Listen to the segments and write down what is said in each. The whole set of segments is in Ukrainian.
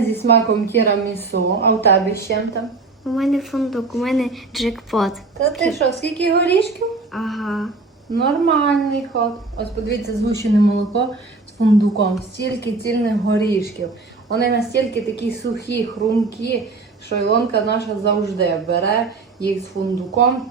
Зі смаком тірамісу, а у тебе з чим там? У мене фундук, у мене джекпот. Та ти що, скільки горішків? Ага. Нормальний ход. Ось подивіться, згущене молоко з фундуком, стільки цільних горішків. Вони настільки такі сухі, хрумкі, що Ілонка наша завжди бере їх з фундуком.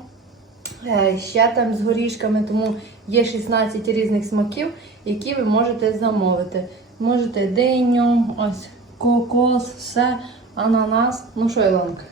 Е, Ще там з горішками, тому є 16 різних смаків, які ви можете замовити. Можете диню, ось кокос, все, ананас. Ну що, Ілонка?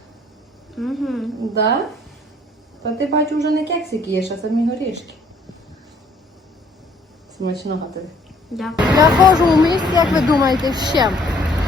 Угу. Да? Та ти бачу, вже не кексики є, а самі горішки. Смачного тобі. Дякую. Я ходжу у місті, як ви думаєте, з чим?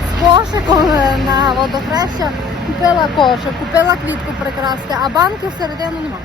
З кошиком е, на водохреща купила кошик, купила квітку прикрасти, а банки всередину нема.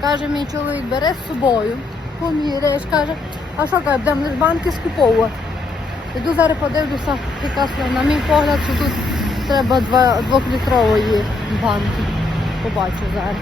Каже мій чоловік, бери з собою, поміряєш, каже, а що каже, будемо банки скуповувати. Іду зараз подивлюся, яка сла- на мій погляд, що тут треба два, двохлітрової банки. Побачу зараз.